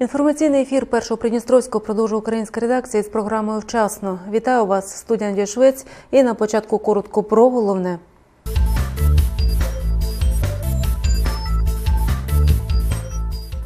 Інформаційний ефір першого Придністровського продовжує українська редакція з програмою Вчасно. Вітаю вас, студія Андрій Швець. І на початку коротко про головне.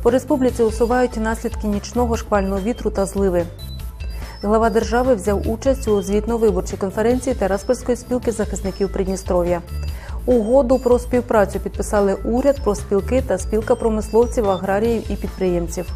По республіці усувають наслідки нічного шквального вітру та зливи. Глава держави взяв участь у звітно-виборчій конференції Тераспольської спілки захисників Придністров'я. Угоду про співпрацю підписали уряд, профспілки та спілка промисловців, аграріїв і підприємців.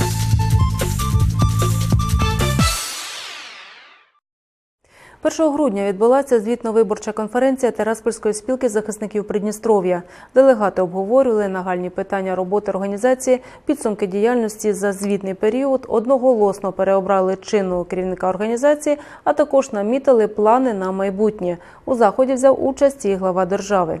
1 грудня відбулася звітно-виборча конференція Тераспольської спілки захисників Придністров'я. Делегати обговорювали нагальні питання роботи організації, підсумки діяльності за звітний період, одноголосно переобрали чинного керівника організації, а також намітили плани на майбутнє. У заході взяв участь і глава держави.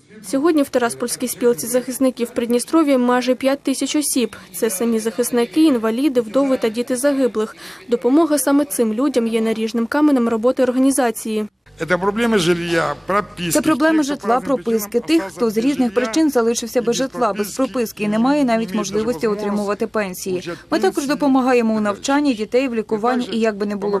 Сьогодні в Тараспольській спілці захисників Придністров'я майже 5 тисяч осіб. Це самі захисники, інваліди, вдови та діти загиблих. Допомога саме цим людям є наріжним каменем роботи організації. Це проблеми жилья, прописки. Це проблеми житла, прописки тих, хто з різних причин залишився без житла, без прописки, і не має навіть можливості отримувати пенсії. Ми також допомагаємо у навчанні дітей, в лікуванні і, як би не було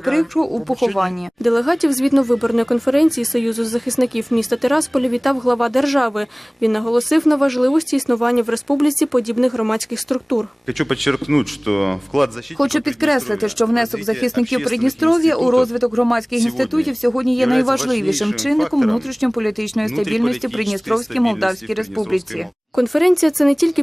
прикро, у похованні. Делегатів звітно-виборної конференції Союзу захисників міста Терасполя вітав глава держави. Він наголосив на важливості існування в республіці подібних громадських структур. Хочу подчеркнуть, що вклад защитників Хочу підкреслити, що внесок захисників Придністров'я у розвиток громадських інститутів сьогодні є найважливішим чинником внутрішньополітичної стабільності Придністровській Молдавській Республіці. Конференція це не тільки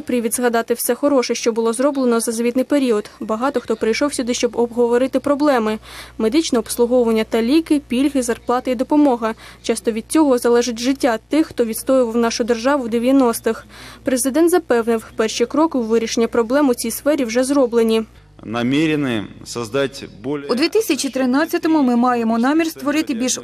привід згадати все хороше, що було зроблено за звітний період. Багато хто прийшов сюди, щоб обговорити проблеми: медичне обслуговування та ліки, пільги, зарплати і допомога. Часто від цього залежить життя тих, хто відстоював нашу державу в 90-х. Президент запевнив, перші кроки у вирішення проблем у цій сфері вже зроблені. Намірены создать более... У 2013-му ми маємо намір створити більш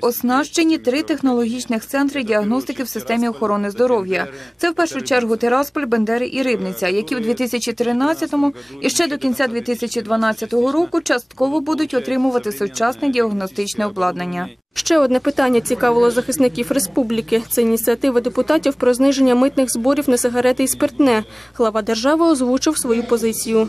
оснащені три технологічних центри діагностики в системі охорони здоров'я. Це в першу чергу Тирасполь, Бендери і Рибниця, які в 2013-му і ще до кінця 2012 року частково будуть отримувати сучасне діагностичне обладнання. Ще одне питання цікавило захисників республіки. Це ініціатива депутатів про зниження митних зборів на сигарети і спиртне. Глава держави озвучив свою позицію.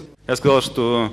Я сказал, что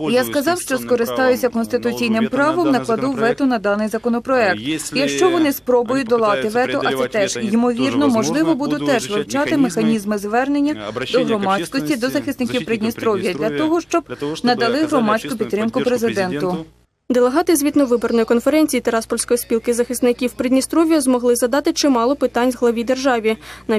Я сказав, що скористаюся конституційним правом, накладу вето на даний законопроект. Якщо вони спробують долати вето, а це теж ймовірно, можливо, буду теж вивчати механізми звернення до громадськості, до захисників Придністров'я для того, щоб надали громадську підтримку президенту. Делегати звітно-виборної конференції Тераспольської спілки захисників Придністров'я змогли задати чимало питань з главі державі. На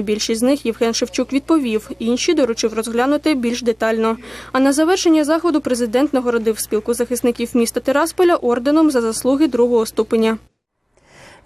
більшість з них Євген Шевчук відповів, інші доручив розглянути більш детально. А на завершення заходу президент нагородив спілку захисників міста Терасполя орденом за заслуги другого ступеня.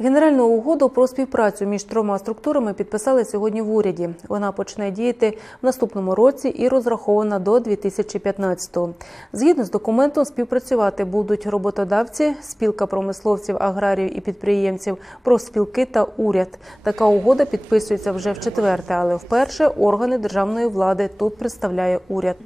Генеральну угоду про співпрацю між трьома структурами підписали сьогодні в уряді. Вона почне діяти в наступному році і розрахована до 2015-го. Згідно з документом, співпрацювати будуть роботодавці, спілка промисловців, аграріїв і підприємців, профспілки та уряд. Така угода підписується вже в четверте, але вперше органи державної влади тут представляє уряд.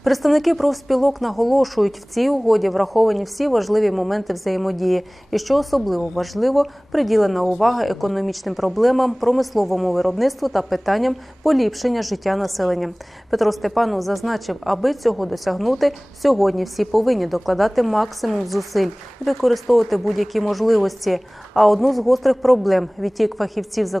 Представники профспілок наголошують, в цій угоді враховані всі важливі моменти взаємодії, і що особливо важливо, приділена увага економічним проблемам, промисловому виробництву та питанням поліпшення життя населення. Петро Степанов зазначив, аби цього досягнути, сьогодні всі повинні докладати максимум зусиль і використовувати будь-які можливості. А одну з гострих проблем відтік фахівців за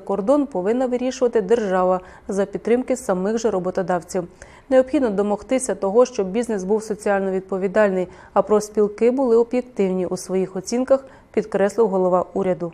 кордон повинна вирішувати держава за підтримки самих же роботодавців. Необхідно домогтися того, щоб бізнес був соціально відповідальний, а профспілки були об'єктивні у своїх оцінках, підкреслив голова уряду.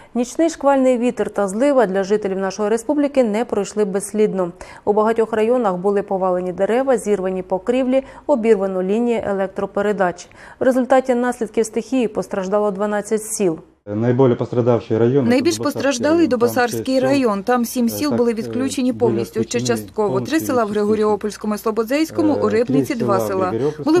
Нічний шквальний вітер та злива для жителів нашої республіки не пройшли безслідно. У багатьох районах були повалені дерева, зірвані покрівлі, обірвано лінії електропередач. В результаті наслідків стихії постраждало 12 сіл. Найбільш пострадавший район Найбільш постраждалий Добосарський район. Там сім сіл були е, відключені повністю чи частково. Три села в Григоріопольському і Слободзейському, Е, у Рибниці два села Були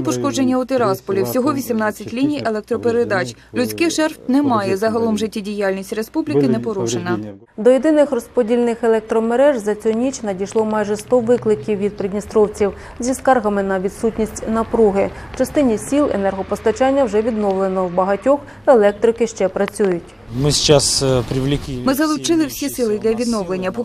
пошкоджені у Тирасполі. Всього села, 18 ліній електропередач. Людських жертв е, немає. Загалом життєдіяльність республіки не порушена. До єдиних розподільних електромереж за цю ніч надійшло майже 100 викликів від придністровців зі скаргами на відсутність напруги. В частині сіл енергопостачання вже відновлено. В багатьох електрики ще працюють. Працюють. Мы сейчас э, привлекли... Ми залучили всі сили для відновлення. По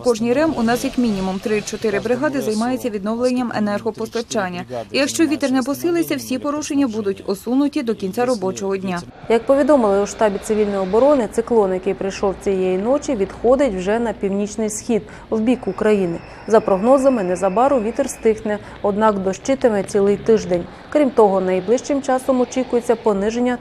кожній РЕМ у нас як мінімум 3-4 бригади займаються відновленням енергопостачання. І якщо вітер не посилиться, всі порушення будуть усунуті до кінця робочого дня. Як повідомили у штабі цивільної оборони, циклон, який прийшов цієї ночі, відходить вже на північний схід в бік України. За прогнозами, незабаром вітер стихне, однак дощитиме цілий тиждень. Крім того, найближчим часом очікується пониження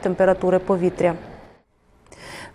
температури повітря.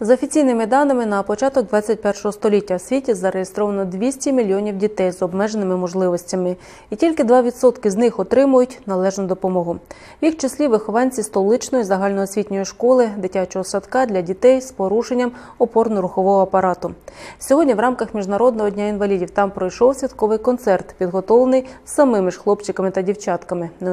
За офіційними даними, на початок 21 століття в світі зареєстровано 200 мільйонів дітей з обмеженими можливостями, і тільки 2% з них отримують належну допомогу. В їх числі вихованці столичної загальноосвітньої школи, дитячого садка для дітей з порушенням опорно-рухового апарату. Сьогодні в рамках міжнародного дня інвалідів там пройшов святковий концерт, підготовлений самими ж хлопчиками та дівчатками. Не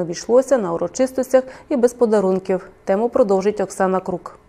обійшлося на урочистостях і без подарунків. Тему продовжить Оксана Крук.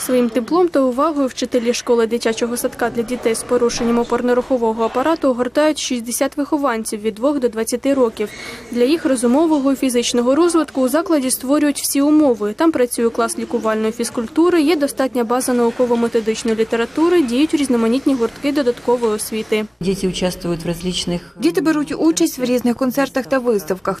Своїм теплом та увагою вчителі школи дитячого садка для дітей з порушенням опорно-рухового апарату огортають 60 вихованців від 2 до 20 років. Для їх розумового і фізичного розвитку у закладі створюють всі умови. Там працює клас лікувальної фізкультури, є достатня база науково-методичної літератури, діють різноманітні гуртки додаткової освіти. Дети участвуют в различных Діти беруть участь в різних концертах та виставках.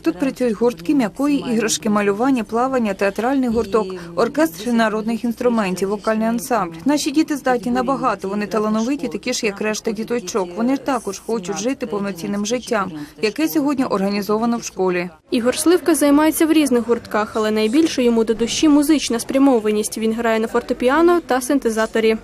Тут працюють гуртки м'якої іграшки, малювання, плавання, театральний гурток, оркестр народних інструментів, вокальний ансамбль. Наші діти здатні набагато. Вони талановиті, такі ж як решта діточок. Вони також хочуть жити повноцінним життям, яке сьогодні організовано в школі. Ігор Сливка займається в різних гуртках, але найбільше йому до душі музична спрямованість. Він грає на фортепіано та синтезаторі.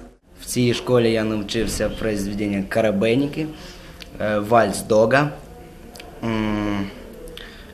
В цій школі я навчився произведення Карабейники, е, Вальс Дога,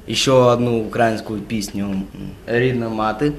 ще одну українську пісню Рідна мати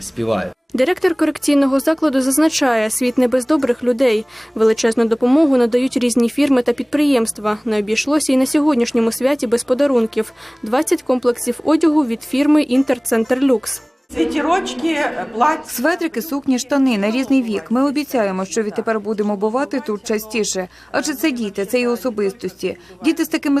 співаю. Директор корекційного закладу зазначає, світ не без добрих людей. Величезну допомогу надають різні фірми та підприємства. Не обійшлося і на сьогоднішньому святі без подарунків. 20 комплексів одягу від фірми Інтерцентр Люкс. Світерочки, плаття. Светрики, сукні, штани на різний вік. Ми обіцяємо, що відтепер будемо бувати тут частіше. Адже це діти, це і особистості. Діти з такими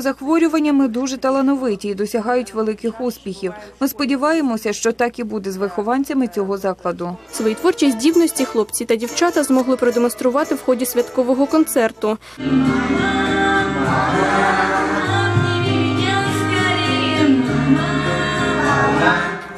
захворюваннями дуже талановиті і досягають великих успіхів. Ми сподіваємося, що так і буде з вихованцями цього закладу. Свої творчі здібності хлопці та дівчата змогли продемонструвати в ході святкового концерту.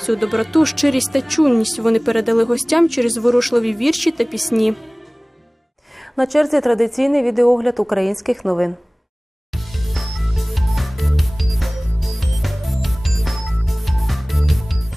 Всю доброту, щирість та чуйність вони передали гостям через ворушливі вірші та пісні. На черзі традиційний відеогляд українських новин.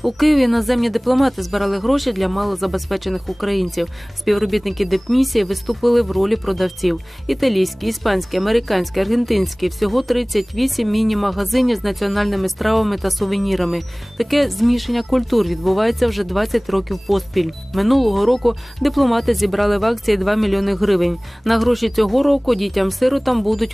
У Києві іноземні дипломати збирали гроші для малозабезпечених українців. Співробітники депмісії виступили в ролі продавців: італійські, іспанські, американські, аргентинські. Всього 38 міні-магазинів з національними стравами та сувенірами. Таке змішання культур відбувається вже 20 років поспіль. Минулого року дипломати зібрали в акції 2 мільйони гривень. На гроші цього року дітям-сиротам будуть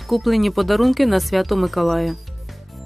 куплені подарунки на свято Миколая.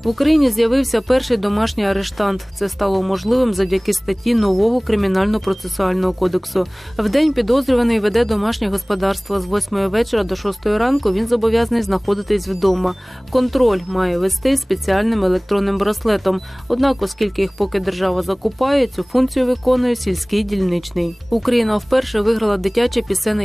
В Україні з'явився перший домашній арештант. Це стало можливим завдяки статті нового кримінально-процесуального кодексу. В день підозрюваний веде домашнє господарство з 8 вечора до 6 ранку. Він зобов'язаний знаходитись вдома. Контроль має вести спеціальним електронним браслетом. Однак, оскільки їх поки держава закупає, цю функцію виконує сільський дільничний. Україна вперше виграла дитяче пісенне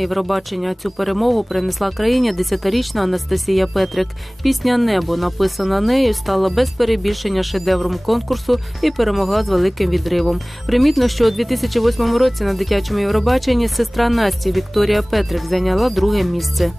Євробачення. Цю перемогу принесла країні десятирічна Анастасія Петрик. Пісня Небо написана нею стала без перебільшення шедевром конкурсу і перемогла з великим відривом. Примітно, що у 2008 році на дитячому Євробаченні сестра Насті Вікторія Петрик зайняла друге місце.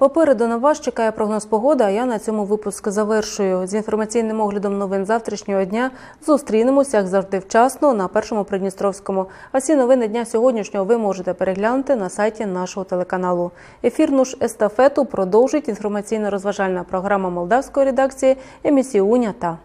Попереду на вас чекає прогноз погоди, а я на цьому випуск завершую. З інформаційним оглядом новин завтрашнього дня зустрінемося, як завжди, вчасно на першому Придністровському. А всі новини дня сьогоднішнього ви можете переглянути на сайті нашого телеканалу. Ефірну ж естафету продовжить інформаційно-розважальна програма молдавської редакції «Емісіуня» та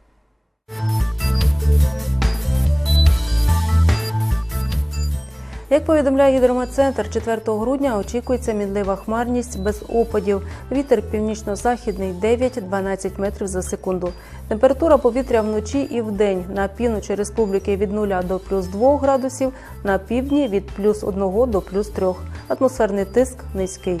Як повідомляє гідрометцентр, 4 грудня очікується мінлива хмарність без опадів. Вітер північно-західний 9-12 метрів за секунду. Температура повітря вночі і вдень на півночі республіки від 0 до плюс 2 градусів, на півдні від плюс 1 до плюс 3. Атмосферний тиск низький.